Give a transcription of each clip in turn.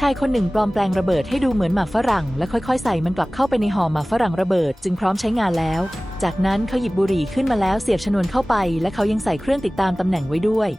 ชายคนหนึ่งปลอมแปลงระเบิดให้ดูเหมือนหมากฝรั่ง และค่อยๆ ใส่มันกลับเข้าไปในห่อหมากฝรั่งระเบิด จึงพร้อมใช้งานแล้ว จากนั้นเขาหยิบบุหรี่ขึ้นมาแล้วเสียบชนวนเข้าไป และเขายังใส่เครื่องติดตามตำแหน่งไว้ด้วย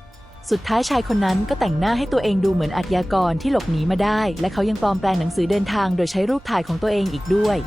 สุดท้ายชายคนนั้นก็แต่งหน้าให้ตัวเองดูเหมือนอาชญากรที่หลบหนีมาได้ และเขายังปลอมแปลงหนังสือเดินทางโดยใช้รูปถ่ายของตัวเองอีกด้วย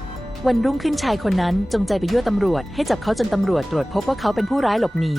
วันรุ่งขึ้นชายคนนั้นจงใจไปยั่วตำรวจ ให้จับเขาจนตำรวจตรวจพบว่าเขาเป็นผู้ร้ายหลบหนี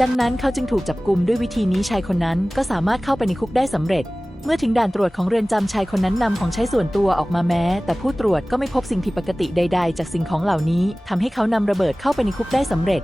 ดังนั้นเขาจึงถูกจับกลุมด้วยวิธีนี้ชายคนนั้นก็สามารถเข้าไปในคุกได้สำเร็จ เมื่อถึงด่านตรวจของเรือนจำชายคนนั้นนำของใช้ส่วนตัวออกมาแม้ แต่ผู้ตรวจก็ไม่พบสิ่งผิดปกติใด ๆ จากสิ่งของเหล่านี้ทำให้เขานำระเบิดเข้าไปในคุกได้สำเร็จ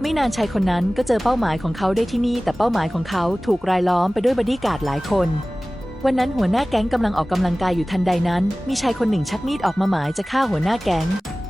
ไม่นานชายคนนั้นก็เจอเป้าหมายของเขาได้ที่นี่ แต่เป้าหมายของเขาถูกรายล้อมไปด้วยบอดี้การ์ดหลายคนวันนั้นหัวหน้าแก๊งกำลังออกกำลังกายอยู่ทันใดนั้น มีชายคนหนึ่งชักมีดออกมาหมายจะฆ่าหัวหน้าแก๊ง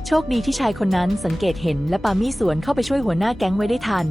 โชคดีที่ชายคนนั้นสังเกตเห็นและปามีสวนเข้าไปช่วยหัวหน้าแก๊งไว้ได้ทัน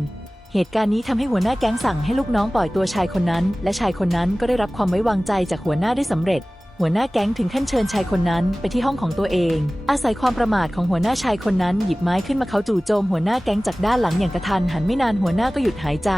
เหตุการณ์นี้ทำให้หัวหน้าแก๊งสั่งให้ลูกน้องปล่อยตัวชายคนนั้น และชายคนนั้นก็ได้รับความไว้วางใจจากหัวหน้าได้สำเร็จ หัวหน้าแก๊งถึงขั้นเชิญชายคนนั้นไปที่ห้องของตัวเอง อาศัยความประมาทของหัวหน้าชายคนนั้นหยิบไม้ขึ้นมาเขาจู่โจมหัวหน้าแก๊งจากด้านหลังอย่างกระทันหันไม่นานหัวหน้าก็หยุดหายใจ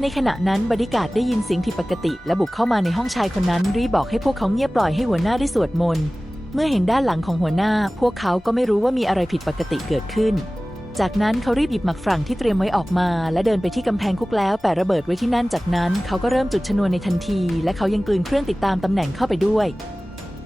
ในขณะนั้นบริการได้ยินเสียงผิดปกติ และบุกเข้ามาในห้องชายคนนั้น รีบบอกให้พวกเขาเงียบปล่อยให้หัวหน้าได้สวดมนต์เมื่อเห็นด้านหลังของหัวหน้า พวกเขาก็ไม่รู้ว่ามีอะไรผิดปกติเกิดขึ้น จากนั้นเขารีบหยิบหมักฝรั่งที่เตรียมไว้ออกมา และเดินไปที่กำแพงคุกแล้วแปะระเบิดไว้ที่นั่นจากนั้น เขาก็เริ่มจุดชนวนในทันที และเขายังกลืนเครื่องติดตามตำแหน่งเข้าไปด้วย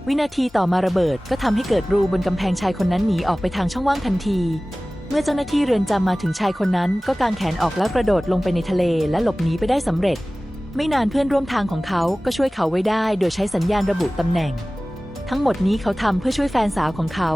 วินาทีต่อมาระเบิดก็ทำให้เกิดรูบนกำแพงชายคนนั้นหนีออกไปทางช่องว่างทันที เมื่อเจ้าหน้าที่เรือนจำมาถึงชายคนนั้น ก็กางแขนออกแล้วกระโดดลงไปในทะเล และหลบหนีไปได้สำเร็จ ไม่นานเพื่อนร่วมทางของเขาก็ช่วยเขาไว้ได้ โดยใช้สัญญาณระบุตำแหน่ง ทั้งหมดนี้เขาทำเพื่อช่วยแฟนสาวของเขา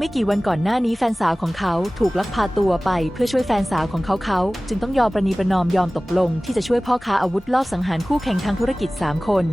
ไม่กี่วันก่อนหน้านี้แฟนสาวของเขาถูกลักพาตัวไปเพื่อช่วยแฟนสาวของเขาเขาจึงต้องยอมประนีประนอมยอมตกลง ที่จะช่วยพ่อค้าอาวุธลอบสังหารคู่แข่งทางธุรกิจ 3 คน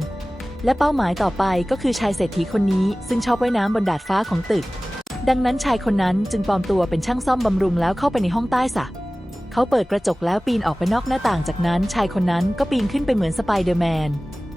และเป้าหมายต่อไปก็คือชายเศรษฐีคนนี้ซึ่งชอบว่ายน้ำบนดาดฟ้าของตึก ดังนั้นชายคนนั้นจึงปลอมตัวเป็นช่างซ่อมบำรุงแล้วเข้าไปในห้องใต้สระเขาเปิดกระจกแล้วปีนออกไปนอกหน้าต่างจากนั้น ชายคนนั้นก็ปีนขึ้นไปเหมือนสไปเดอร์แมน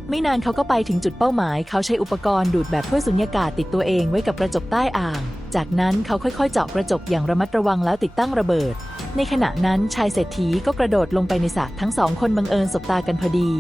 ไม่นานเขาก็ไปถึงจุดเป้าหมาย เขาใช้อุปกรณ์ดูดแบบถ้วยสุญญากาศติดตัวเองไว้กับกระจกใต้อ่าง จากนั้นเขาค่อยๆ เจาะกระจกอย่างระมัดระวังแล้วติดตั้งระเบิด ในขณะนั้นชายเศรษฐีก็กระโดดลงไปในสระทั้งสองคนบังเอิญสบตากันพอดี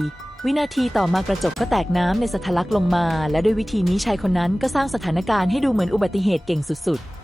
วินาทีต่อมากระจกก็แตกน้ำในสะทะลักลงมา และด้วยวิธีนี้ชายคนนั้นก็สร้างสถานการณ์ให้ดูเหมือนอุบัติเหตุเก่งสุดๆ